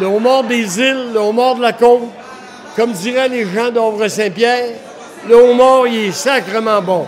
Le homard des îles, le homard de la côte, comme diraient les gens d'Ombre-Saint-Pierre, le homard, il est sacrement bon.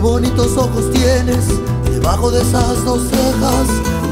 Bonitos ojos tienes debajo de esas dos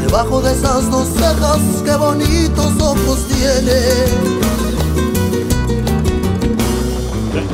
debajo de esas dos cejas, bonitos ojos tienes.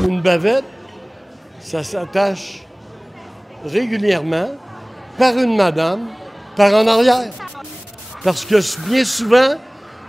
Une bavette, ça s'attache régulièrement par une madame, par en arrière. Parce que bien souvent,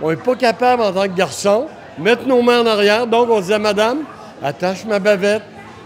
on n'est pas capable en tant que garçon mettre nos mains en arrière. Donc on dit à madame, attache ma bavette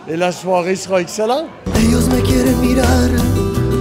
et la soirée sera excellente. Ellos me quieren mirar,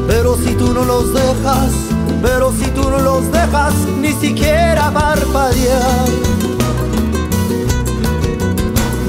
pero si tú no los dejas, pero si tú no los dejas, ni siquiera parpadear.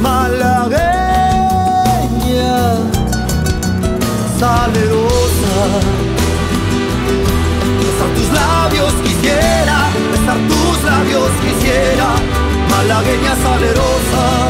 Malagueña, salerosa, besar tus labios quisiera, besar tus labios quisiera, malagueña salerosa,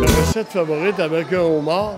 Ma recette favorite avec un homard,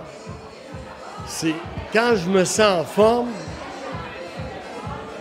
c'est quand je me sens en forme,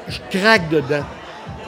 je craque dedans.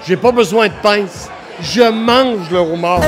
J'ai pas besoin de pince. Je mange le homard.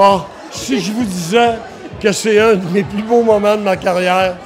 Ah, si je vous disais que c'est un de mes plus beaux moments de ma carrière,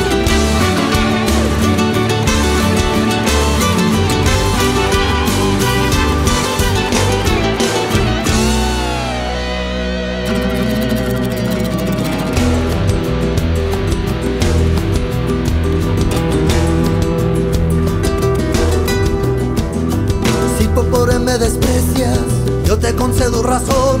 yo te concedo razón.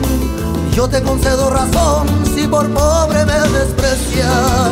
Yo te concedo razón si por pobre me desprecias.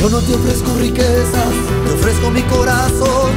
Yo no te ofrezco riquezas, te ofrezco mi corazón.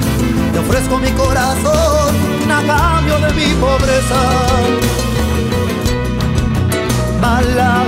Te ofrezco mi corazón a cambio de mi pobreza. Malagueña,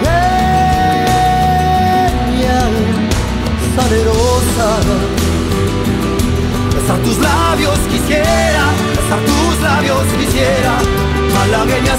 salerosa. Labios quisiera, labios quisiera, malagueña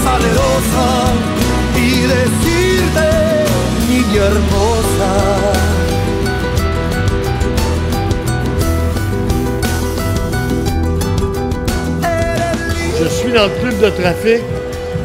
je suis dans le club de trafic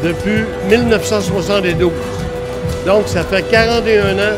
depuis 1972. Donc, ça fait 41 ans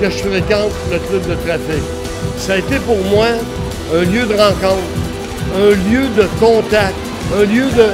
que je fréquente le club de trafic. Ça a été pour moi un lieu de rencontre, un lieu de contact, un lieu de...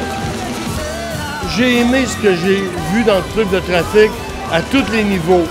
J'ai aimé ce que j'ai vu dans le club de trafic à tous les niveaux.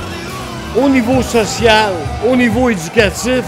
Au niveau social, au niveau éducatif,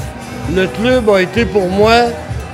le club a été pour moi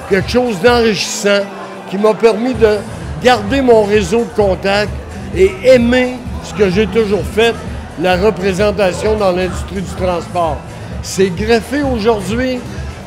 quelque chose d'enrichissant qui m'a permis de garder mon réseau de contacts et aimer ce que j'ai toujours fait, la représentation dans l'industrie du transport. C'est greffé aujourd'hui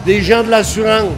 des gens de l'assurance,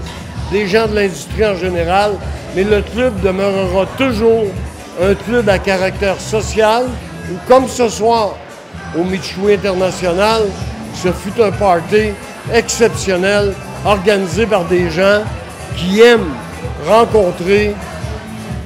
des gens de l'industrie en général, mais le club demeurera toujours un club à caractère social où, comme ce soir au Michoui International, ce fut un party exceptionnel organisé par des gens qui aiment rencontrer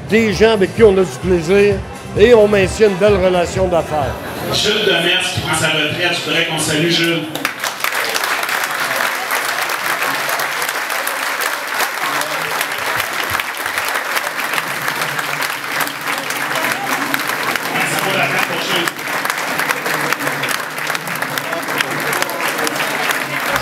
des gens avec qui on a du plaisir et on maintient une belle relation d'affaires. Jules Demers qui prend sa retraite, je voudrais qu'on salue Jules.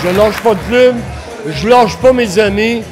Je lâche pas de plume, je lâche pas mes amis.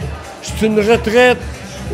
C'est une retraite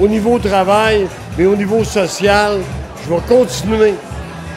au niveau travail, mais au niveau social, je vais continuer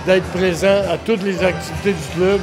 d'être présent à toutes les activités du club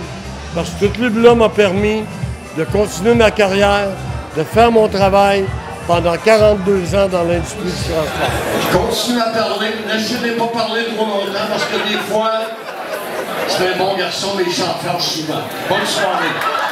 parce que ce club-là m'a permis de continuer ma carrière, de faire mon travail pendant 42 ans dans l'industrie du transport. Je continue à parler. Laissez-les pas parler trop longtemps parce que des fois, c'est un bon garçon, mais il s'enferme souvent. Bonne soirée.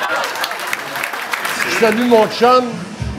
Je salue mon chum,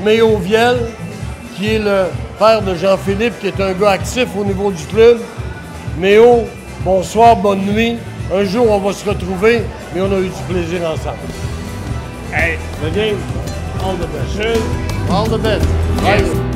Méo Viel, qui est le père de Jean-Philippe, qui est un gars actif au niveau du club. Méo, bonsoir, bonne nuit. Un jour, on va se retrouver, mais on a eu du plaisir ensemble. Hey, the game, all the best. All the best.